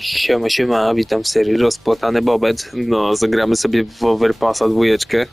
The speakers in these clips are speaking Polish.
Siema, siema, witam w serii Rozpłatany Bobet. No, zagramy sobie w Overpassa dwójeczkę.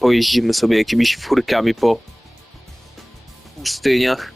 Pojeździmy sobie jakimiś furkami po pustyniach.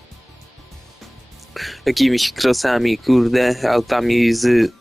Jakimiś krosami, kurde, autami z...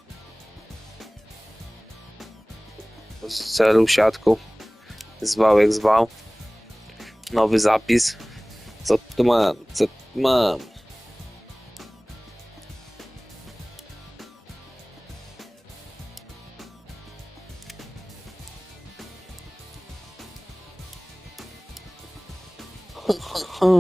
z celu siatką. Zwał jak zwał. Nowy zapis. Co tu mam? Co tu mam?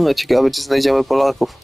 Hmm, ciekawe, czy znajdziemy Polaków.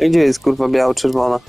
I Gdzie jest kurwa biało-czerwona?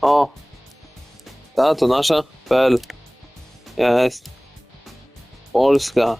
O! Ta, to nasza? PL. Jest. Polska.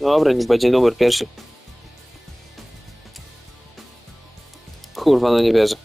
Dobra, niech będzie numer pierwszy. Kurwa, no nie wierzę.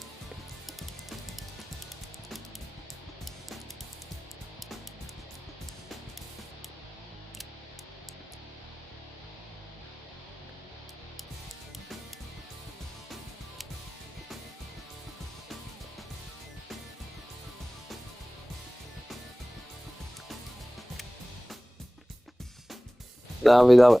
Dawaj, dawaj.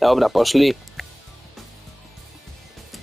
Dobra, poszli.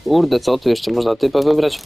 Kurde, co tu jeszcze można typę wybrać?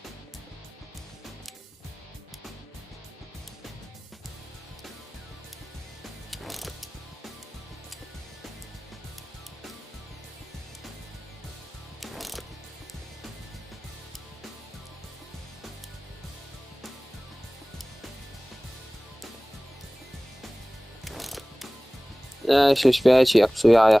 Nie, się świeci jak psu jaja.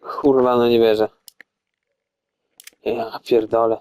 Kurwa, no nie wierzę. Ja pierdolę.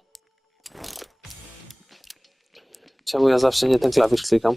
Czemu ja zawsze nie ten klawisz klikam?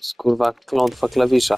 Skurwa, klątwa klawisza.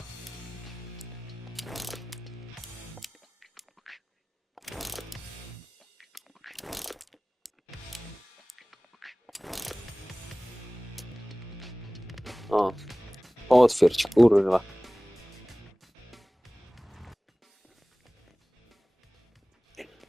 Otwierdź, kurwa.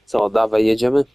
Co, dawaj, jedziemy?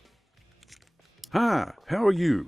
Hi, how are you?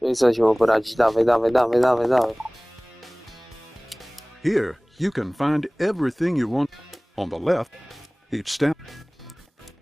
No i co ci mam poradzić? Dawaj, dawaj, dawaj, dawaj, dawaj. Here, you can find everything you want. On the left, each step.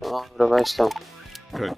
Dobra, weź tam. Okay.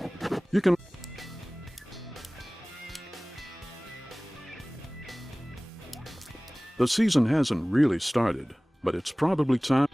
The season hasn't really started, but it's probably time.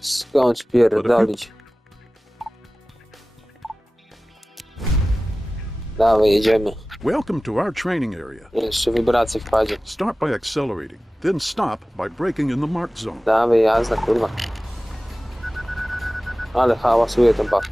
Skądś pierdolić. Dawaj, jedziemy. Welcome to our training area. Jeszcze wibracje wpadzie. Start by accelerating, then stop by braking in the marked zone. Dawaj, jazda, kurwa. Ale hałasuje ten bak.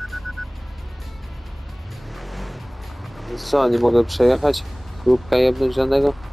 Co, nie mogę przejechać? Chrupka jebnąć żadnego?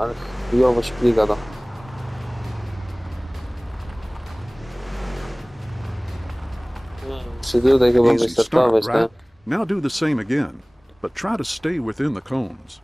Ale chujowo się kliga to. Czy tutaj chyba Easy wystartować, start, tak? right? Now do the same again, but try to stay within the cones.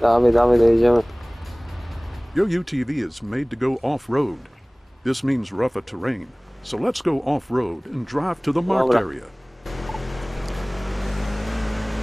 Dawaj, dawaj, dojedziemy. Your UTV is made to go off-road. This means rougher terrain. So let's go off-road and drive to the marked Dobra. area.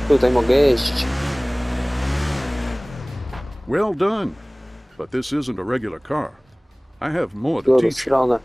Tutaj mogę jeździć. Well done. But this isn't a regular car. I have more to teach you. stronę.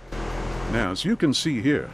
Now, as you can see here,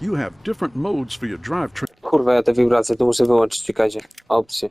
you have different modes for your drivetrain. Kurwa, ja te wibracje tu muszę wyłączyć, czekajcie. Opcje.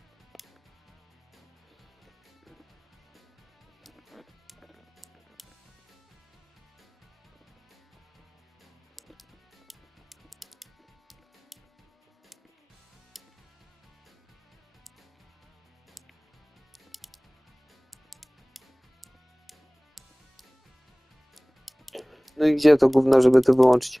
No i gdzie to gówno, żeby to wyłączyć?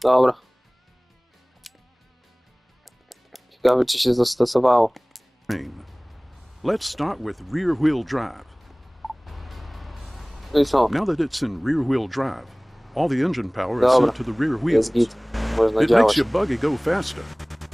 Dobra. Ciekawe, czy się zastosowało. Let's start with rear wheel drive. No i co? Now that it's in rear wheel drive, all the engine power is Dobra. sent to the rear wheels. Jest git. It makes your buggy go faster,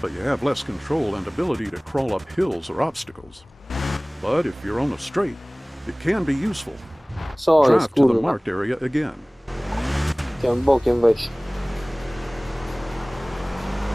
but you have less control and ability to crawl up hills or obstacles. But if you're on a straight, it can be useful. Jest, Drive to the marked area again. Wejść.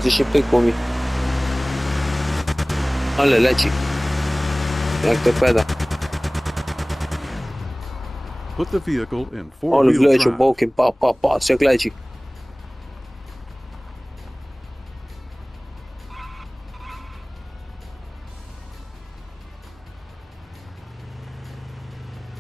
Gdzie się pykło mi. Ale leci. Jak torpeda. Put the vehicle in four-wheel wleciał drive. bokiem. Pa, pa, patrz jak leci.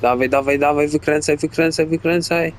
Dawaj, dawaj, dawaj, wykręcaj, wykręcaj, wykręcaj.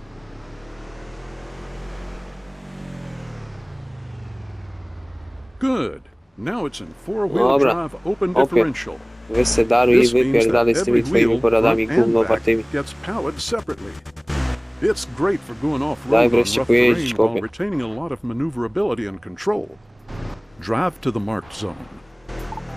Good. Now it's in four-wheel Dobra. drive open Okay. differential. Se i This means wypierdalaj that z tymi every twoimi wheel, poradami front and gówno back, gets powered separately. It's great for going Daj off-road on wreszcie rough pojeździć, terrain while chłopie. retaining a lot of maneuverability and control. Drive to the marked zone.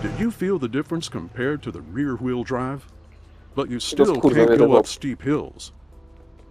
Did you feel the difference compared to the rear-wheel drive? But you still can't go up steep hills.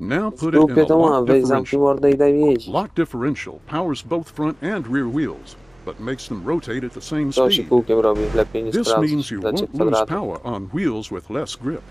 Now put it in a lock differential. mordę i daj mi jeździć. Lock differential powers both front and rear wheels, but makes them rotate at the same speed. kółkiem robi, lepiej nie This means you won't lose power on wheels with less grip.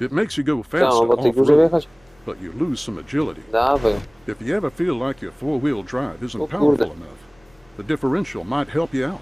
It makes you go faster po tej off-road, but you lose some agility. If you ever feel like your four-wheel drive isn't powerful enough, the differential might help you out.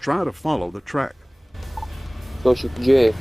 Try to follow the track. Co się dzieje?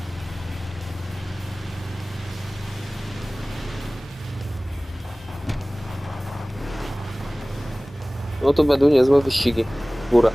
No to będą niezłe wyścigi. Góra.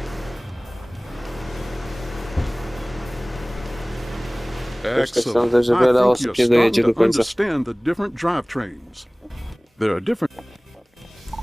Excellent. sądzę, że wiele osób nie dojedzie do to końca.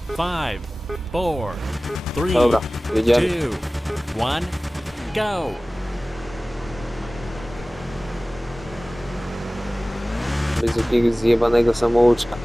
Five, four, three, Dobra, jedziemy. two, one, go! Bez jakiegoś zjebanego samouczka.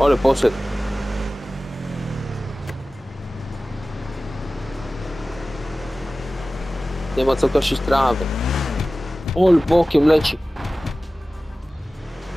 Ale poszedł. Nie ma co kosić trawy. Ol, bokiem leci.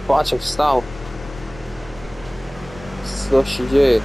Patrz jak wstał. Co się dzieje?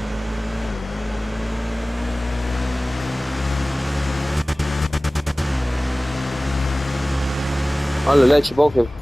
Ale leci bokiem.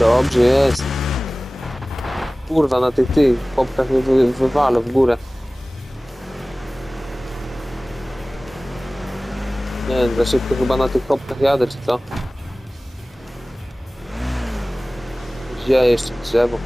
Dobrze jest. Kurwa, na tych tych popkach mnie wy, wywalę w górę. Nie wiem, za szybko chyba na tych kopkach jadę, czy co? Gdzie jeszcze drzewo?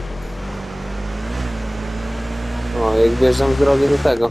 O, jak wjeżdżam z drogi do tego.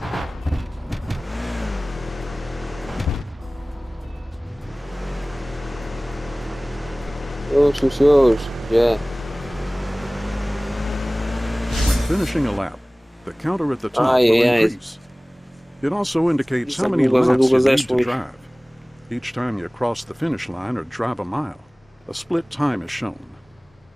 Już, już. Gdzie? When finishing a lap, the counter at the top Aj, will aj. increase. It also indicates how many laps you need to drive. Each time you cross the finish line or drive a mile, a split time is shown.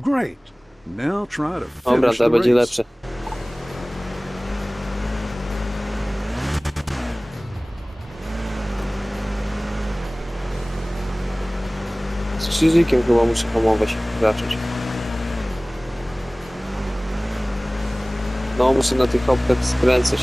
Great! Now try to Dobra, finish the będzie race. lepsze. Krzyżykiem chyba muszę hamować, zacząć. No, muszę na tych hopkach skręcać.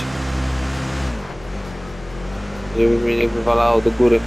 Żeby mnie nie wywalało do góry.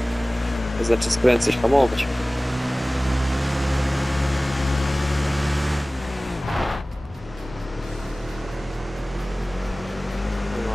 To znaczy skręcać, hamować. No.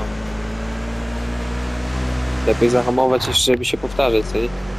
Lepiej zahamować żeby się powtarzać, co nie?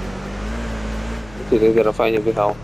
Tutaj teraz fajnie wydało.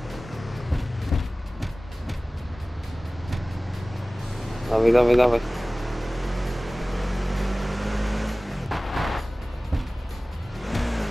Dawaj, dawaj, dawaj.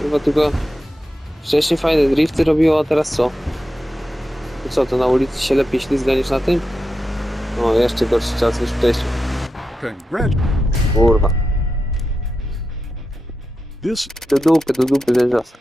Chyba tylko wcześniej fajne drifty robiło, a teraz co? To co, to na ulicy się lepiej ślizga niż na tym? O, jeszcze gorszy czas niż wcześniej. Kurwa. This Do dupy, do dupy ten czas.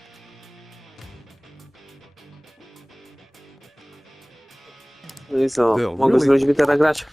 No i co? Mogę z really? ludźmi teraz grać?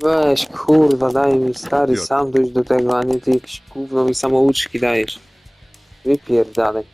Weź, kurwa, daj mi stary sam dojść do tego, a nie ty jakieś gówno mi samouczki dajesz. Wypierdalaj.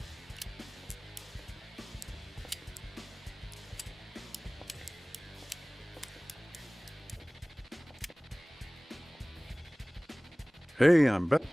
hey, I'm back.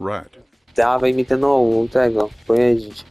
Right. Dawaj mi ten ołów tego, pojeździć.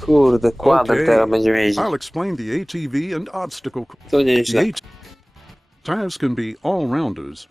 Kurde, kładek Okay. teraz będzie jeździć. I'll explain the ATV and obstacle. To nieźle. Tires can be all-rounders.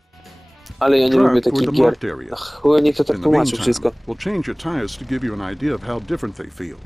Ale ja nie lubię takich gier. Ach, chuj, niech to tak tłumaczy wszystko. we'll change your tires to give you an idea of how different they feel.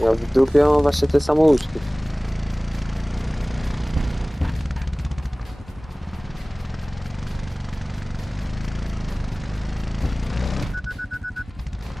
Ja w dupie mam właśnie te samouczki.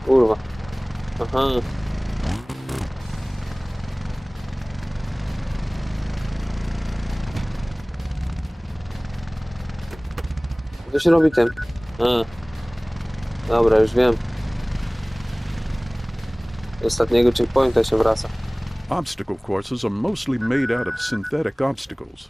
Kurwa. Aha. Co się robi tym? A. Dobra, już wiem. Do ostatniego checkpointa się wraca. Obstacle courses are mostly made out of synthetic obstacles.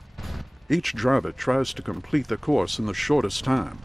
Each driver tries to complete the course in the shortest time.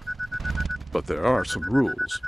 But there are some rules.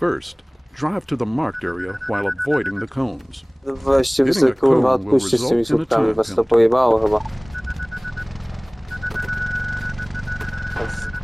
First, drive to the marked area while avoiding the cones. Weźcie wy sobie kurwa odpuśćcie z tymi słupkami, was to pojebało chyba.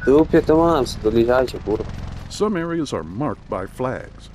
A W dupie to mam, to kurwa. Some areas are marked by flags.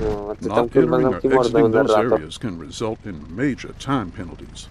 No, a ty tam Not kurwa entering or zamknij mordę exiting those moderator. areas can result in major time penalties.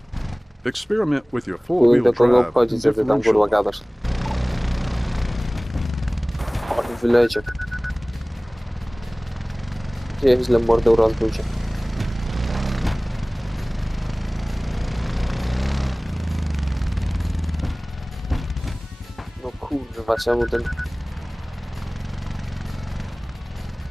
Experiment with your Chuj four-wheel do kogo drive obchodzi, co ty tam differential gadasz. O, wyleciał. Gdzie źle mordę rozbił się.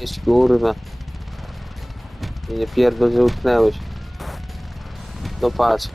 Jeźdź kurwa. I nie pierdol, że utknęłeś. No patrz.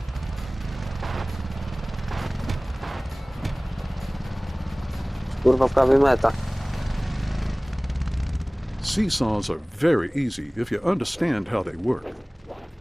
Kurwa, prawie meta. Seesaws are very easy if you understand how they work.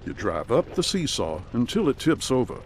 You drive up the seesaw until it tips over.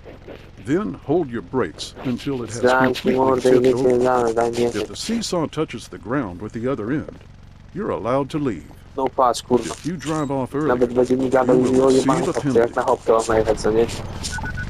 Then hold your brakes until it has Zamknij completely mordę tipped over. wypierdalaj, daj mi If the seesaw touches the ground with the other end, you're allowed to leave. No patrz, kurwa. If you drive off Nawet early, będzie mi gadał you i will o receive jebany a hopce, jak penalty. na hopce mam najechać, co nie?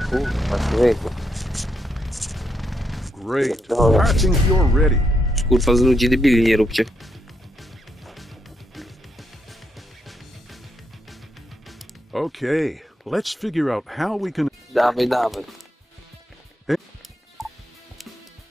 Kurwa, człowieku. Great. I think you're ready. Kurwa, z ludzi debili nie róbcie. Okay, let's figure out how we can. Dawaj, dawaj.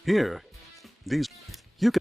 Here, these. You can.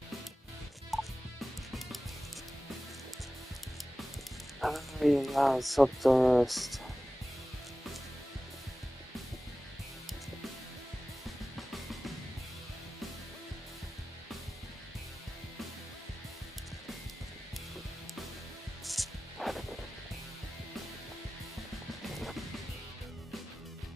Ajajaj, co to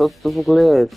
Co to w ogóle jest?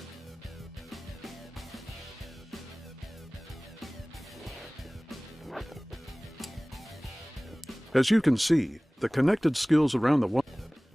As you can see, the connected skills around the one.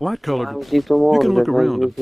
Light colored. You can look around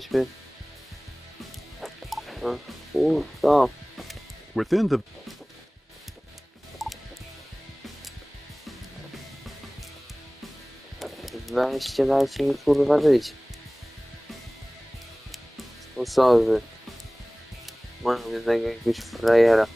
Co mnie? Straćmy. A, kurwa. Within the Weźcie, dajcie mi kurwa żyć. Sposoby. Mam jednego jakiegoś frajera.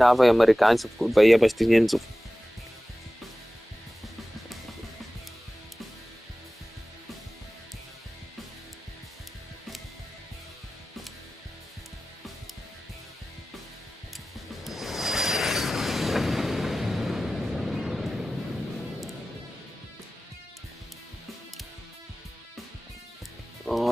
Dawaj Amerykańców, kurwa, jebać tych Niemców.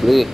Poszli.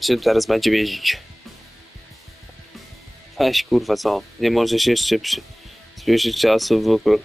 Czym teraz będzie jeździć? Weź kurwa co? Nie możesz jeszcze przy... Spieszyć czasu w ogóle.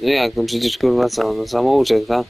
No jak, no przecież kurwa co? No samouczek, tak?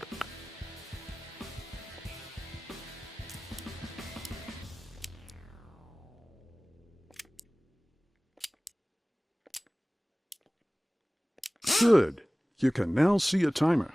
You can now see a timer.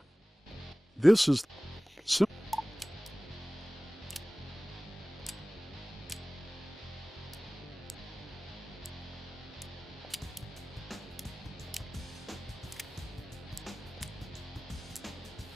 This is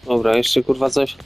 Dobra, jeszcze kurwa coś.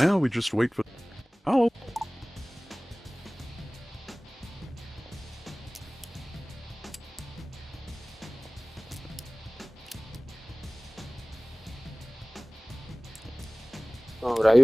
now we just wait for.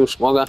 Już mogę.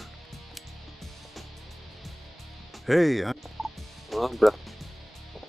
hey, I- Dobra.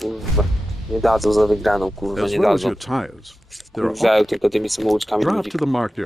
Kurwa. Nie dadzą za wygraną, kurwa, nie dadzą. Kurwają tylko tymi samouczkami ludzi.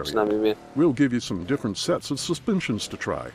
Przynajmniej mnie. We'll give you some different sets of suspensions to try.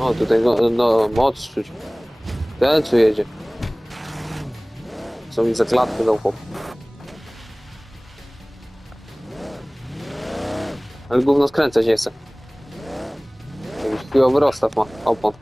O, tutaj no, no moc czuć. Ten co jedzie. Co mi za klatkę dał chłop. Ale gówno skręcać nie chce. Chujowy rozstaw ma opon.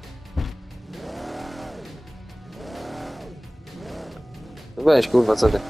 Weź kurwa co ty.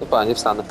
No pa, nie wstanę.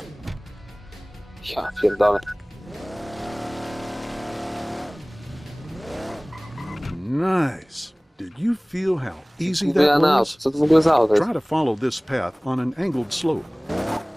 Ja pierdolę. Nice. Did you feel how easy that was? co to w ogóle za auto jest? Try to follow this path on an angled slope.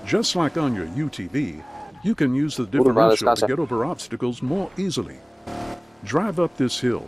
Just like on your UTV, you can use the Kurwa, ale differential to skacze. get over obstacles more easily. Drive up this hill.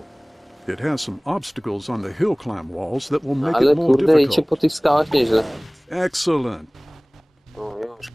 It has some obstacles on the hill climb walls that will make Ale it more kurde, idzie difficult. po tych skałach nieźle. Excellent. O, już.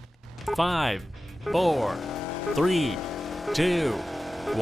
Five, four, three, two,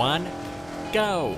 one, go!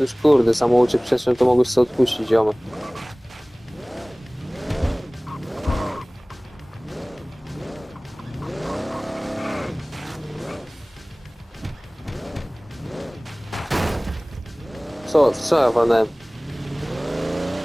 Już kurde, samouczek przeszłem, to mogłeś sobie odpuścić, ziomek. Co, ja walnąłem?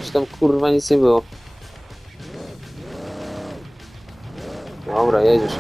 Czy tam kurwa nic nie było? Dobra, jedziesz.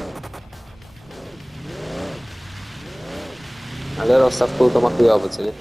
Ale rozstaw kół to ma chujowy, co nie?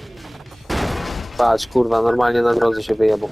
Patrz, kurwa, normalnie na drodze się wyjebał.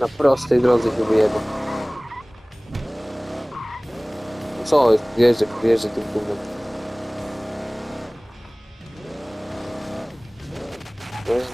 Na prostej drodze się wyjebał. Co? Jeżdżę, jeżdżę tym gównem.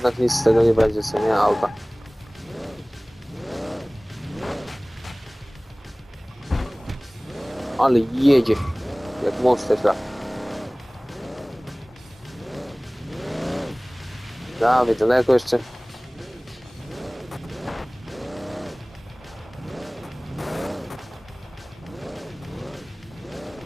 Jednak nic z tego nie będzie, co nie? Auta. Ale jedzie. Jak monster tak. Dawaj, daleko jeszcze.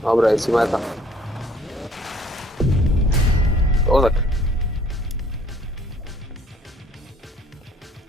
Dobra, jest i meta. O tak.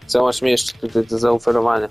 Co masz mi jeszcze tutaj do zaoferowania?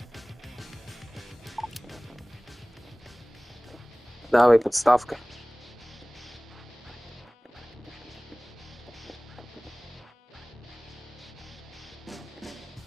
Dawaj podstawkę.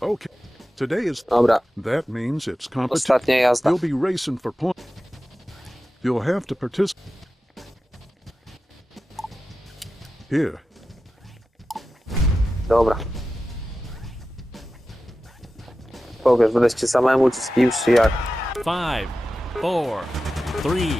Okay. Today is Dobra, that means it's competition. ostatnia jazda. You'll be racing for points. You'll have to participate. Here, Dobra. Powiesz, będę cię samemu czy z kimś, czy jak? Five, four, three,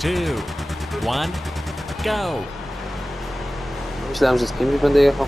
two, one, go! Myślałem, że z kimś będę jechał.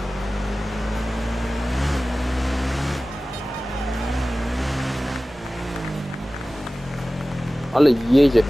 Ale jedzie.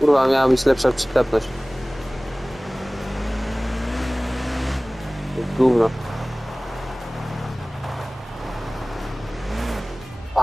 Kurwa, miała być lepsza przyklepność. Gówno.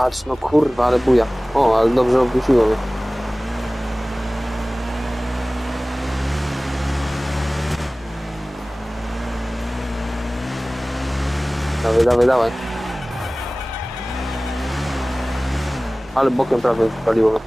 Patrz, no kurwa, ale buja. O, ale dobrze obróciło mnie. Dawaj, dawaj, dawaj. Ale bokiem prawie wypaliło.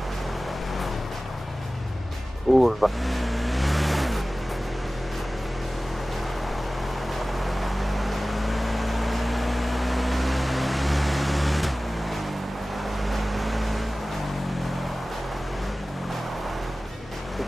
Kurwa.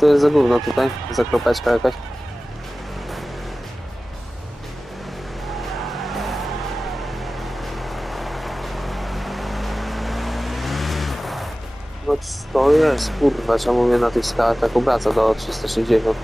To jest za gówno tutaj? Za kropeczka jakaś? No to jest, kurwa, czemu mnie na tych skałach tak obraca do 360?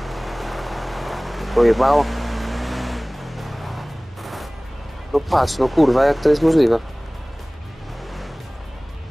Pojebało? No patrz, no kurwa, jak to jest możliwe?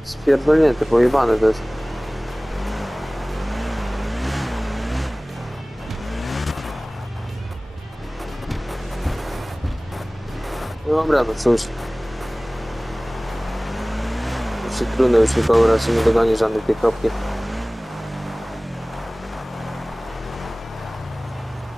Spierdolnięte, pojebane to jest. Dobra, no cóż. Już trudno, już nikogo raczej nie dogoni żadnej tej kropki.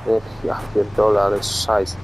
Ech, ja pierdolę, ale szajs.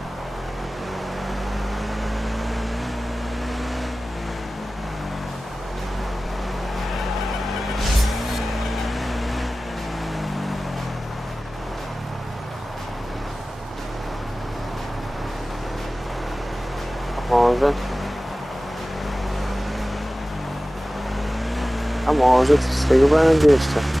Może coś z tego będzie jeszcze?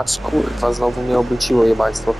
Patrz, kurwa, znowu mnie obróciło jebaństwo.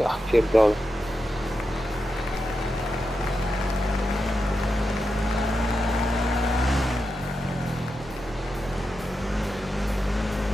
Ja pierdolę.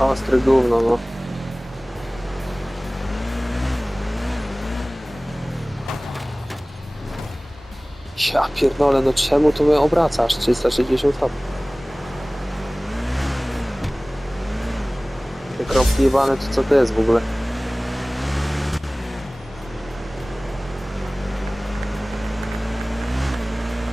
Ostry gówno, no. Ja pierdolę, no czemu tu mnie obracasz 360 stopni? Te kropki jebane, to co to jest w ogóle?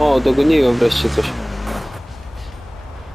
O, dogoniłem wreszcie coś.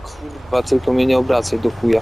Kurwa, tylko mnie nie obracaj do chuja.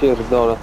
Pierdolę.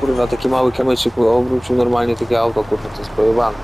Kurwa, taki mały kamyczek obrócił normalnie takie auto, kurwa, to jest pojebane.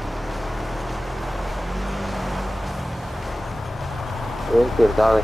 Pierdolę.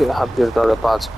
Ja pierdolę, patrz.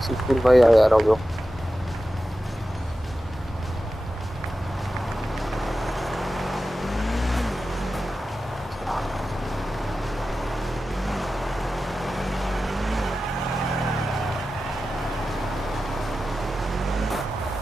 Co kurwa jaja robią?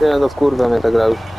Nie no, kurwa mnie ta gra już.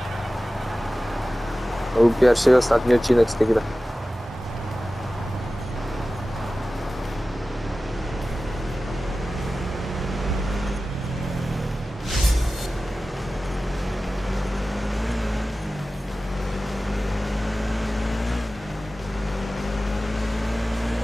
Pierwszy i ostatni odcinek z tej gry.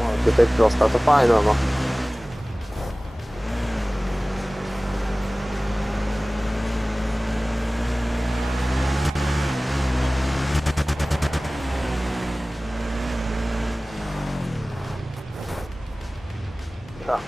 O, tutaj prosta, to fajno, no.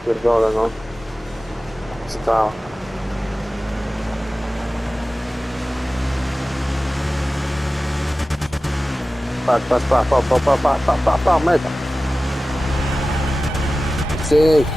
pierdolę, no. Zostało. Patrz, patrz, patrz, pa, pa, pa, pa, pa, pa, pa, meta. Cyk.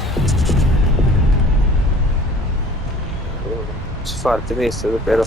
Czwarte miejsce dopiero.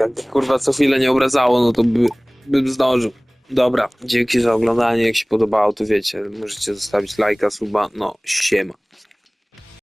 Jakby kurwa co chwilę nie obrazało, no to by, bym zdążył. Dobra, dzięki za oglądanie. Jak się podobało, to wiecie, możecie zostawić lajka, suba. No, siema.